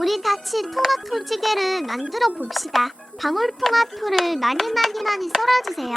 우리 같이 토마토 찌개를 만들어 봅시다. 방울토마토를 많이 많이 많이 썰어주세요.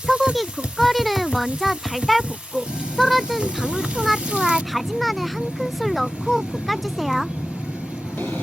소고기 국거리를 먼저 달달 볶고 썰어준 방울토마토와 다진 마늘 한 큰술 넣고 볶아주세요.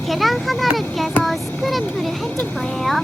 계란 하나를 깨서 스크램블을 해줄 거예요.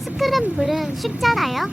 스크램블은 쉽잖아요.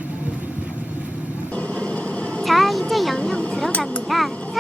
자, 이제 양념 들어갑니다.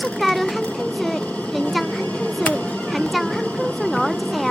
고춧가루 한 큰술, 된장 한 큰술, 간장 한 큰술 넣어주세요.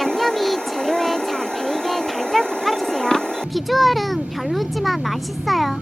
양념이 재료에 잘 배이게 달달 볶아주세요. 비주얼은 별로지만 맛있어요.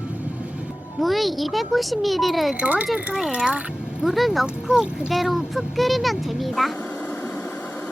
물 250ml를 넣어줄 거예요. 물을 넣고 그대로 푹 끓이면 됩니다.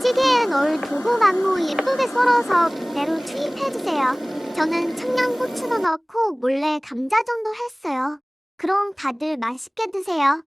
찌개에 넣을 두부 만무 예쁘게 썰어서 그대로 투입해주세요. 저는 청양고추도 넣고 몰래 감자 정도 했어요. 그럼 다들 맛있게 드세요.